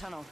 tunnel.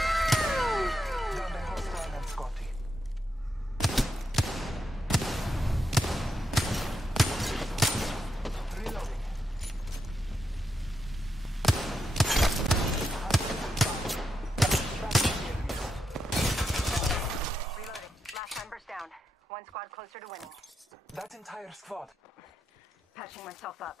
yourself up.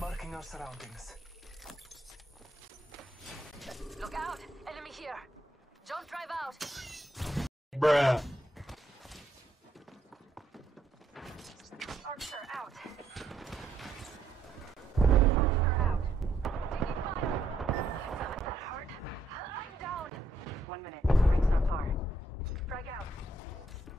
Marking our surroundings. Look out! Enemy here! Don't drive out! Bruh.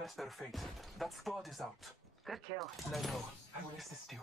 match their fate. That squad is out. Good kill. Leno, I will assist you.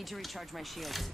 need to recharge my shields.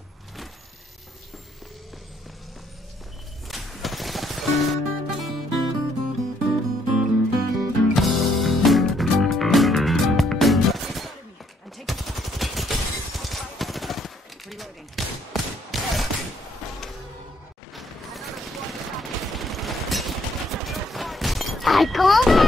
Michael?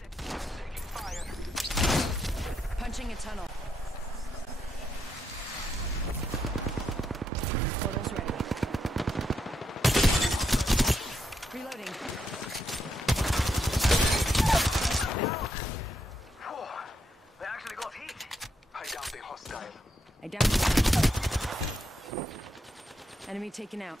Enemy taken out.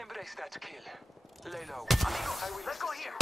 Embrace that kill. Lay low. I will Let's go here.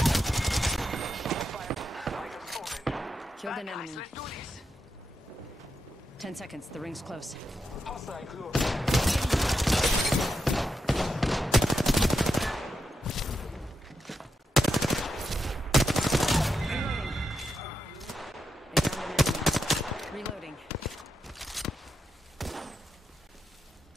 Killed an enemy. Ten seconds. The ring's close.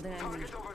这个。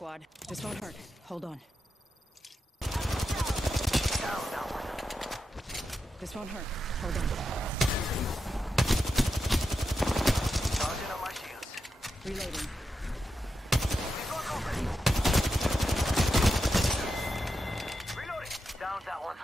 squad. This won't hurt. Hold on. This won't hurt. Hold on. Charging on my shields. Reloading. Reloading. Down that one.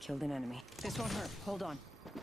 Killed an enemy. This won't hurt. Hold on.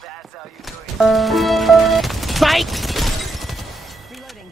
That's how you do it. Uh, fight! Reloading.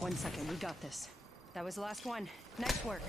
One second. We got this. That was the last one. Nice work.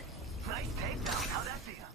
Nice takedown. How'd that feel?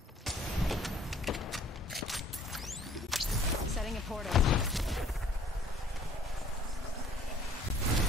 Setting a portal.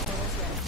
Portal's ready.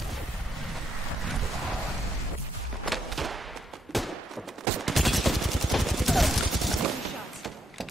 Taking shots.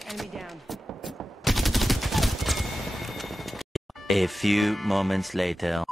Enemy down. A few moments later.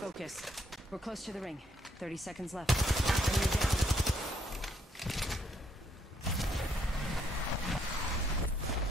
Focus. We're close to the ring. 30 seconds left. Enemy down.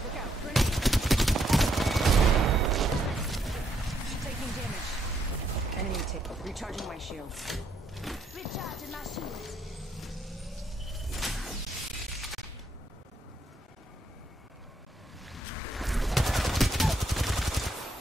Look out. Grenade. Taking damage. Enemy take. Recharging my shields. Recharging my shields.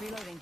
Reloading.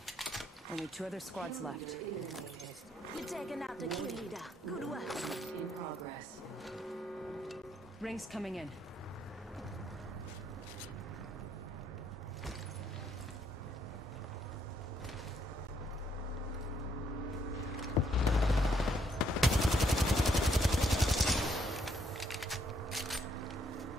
Only two other squads left. You taking out the kill leader. Good work. In progress. Rings coming in.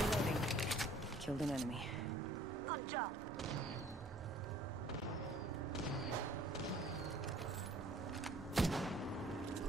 Reloading. Killed an enemy. Good job.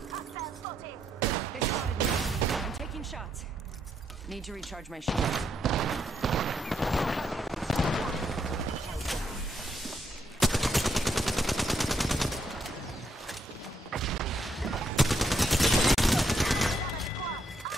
Hostile spotted. They spotted me. I'm taking shots. Need to recharge my shields.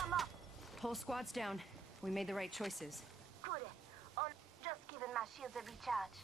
Armor. Whole squad's down. We made the right choices. Good. On just giving my shields a recharge.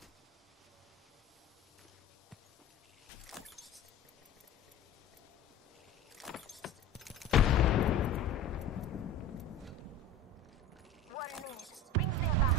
One minute. Ring nearby.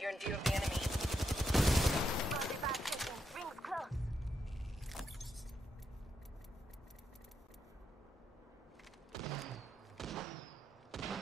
You're in view of the enemy. Only five seconds. Rings close.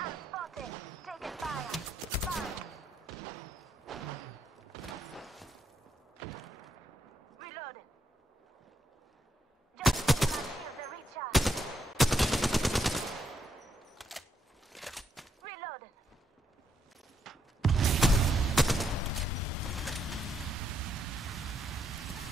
I'm spotted. Taking fire. Fire. Reloading. Just giving my shields a recharge. Reloading.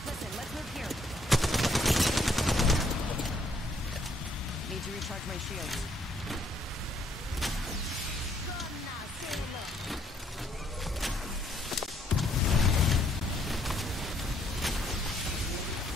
Listen, let's move here. Need to recharge my shields.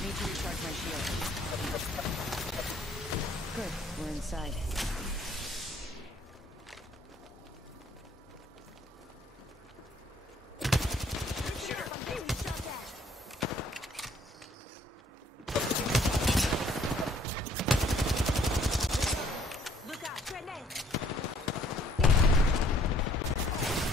Need to recharge my shield. Good, we're inside.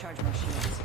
Recharge my shields.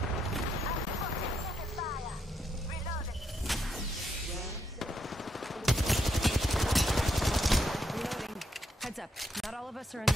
Heads up. Not all of us are in the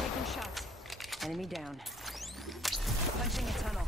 taking shots. Enemy down. Punching a tunnel.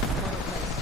Portal placed.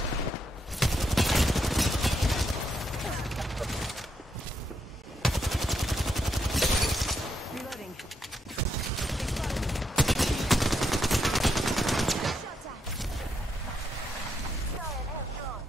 Reloading. They spotted me. Shot at. Throwing air drone.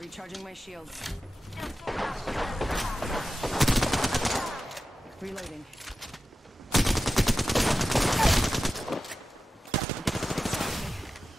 Recharging my shields. Just give my shields a recharge. Reloading.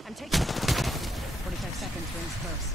I'm taking 45 seconds rings close.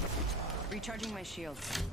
Recharging my shields.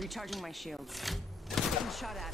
Recharging my shields. Getting shot at.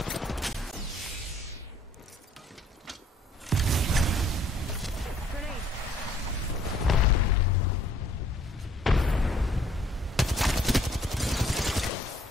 Grenade.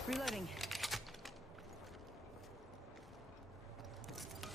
Reloading.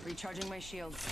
Recharging my shields.